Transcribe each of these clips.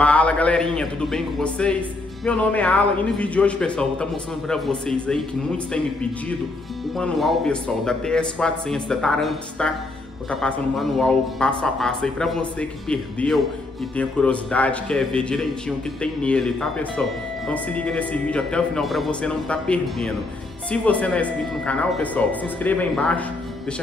Fala galerinha, tudo bem com vocês? Meu nome é Alan e no vídeo de hoje, pessoal, vou estar mostrando para vocês aí que muitos têm me pedido o manual, pessoal, da TS400, da Tarantos, tá? Vou estar passando o manual passo a passo aí para você que perdeu e tem curiosidade, quer ver direitinho o que tem nele, tá, pessoal? Então se liga nesse vídeo até o final para você não estar tá perdendo. Se você não é inscrito no canal, pessoal, se inscreva aí embaixo, deixa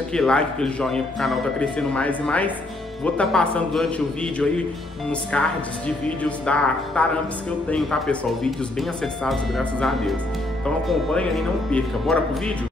aquele like, aquele joinha pro canal tá crescendo mais e mais. Vou estar tá passando durante o vídeo aí uns cards de vídeos da Taramps que eu tenho, tá pessoal? Vídeos bem acessados, graças a Deus. Então acompanha e não perca. Bora pro vídeo?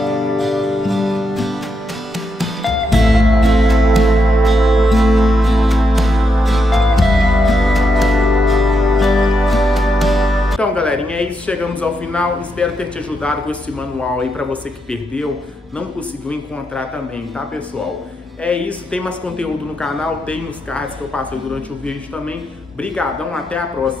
Então, galerinha, é isso. Chegamos ao final. Espero ter te ajudado com esse manual aí para você que perdeu, não conseguiu encontrar também, tá, pessoal? É isso. Tem mais conteúdo no canal, tem os cards que eu passei durante o vídeo também. Brigadão, até a próxima.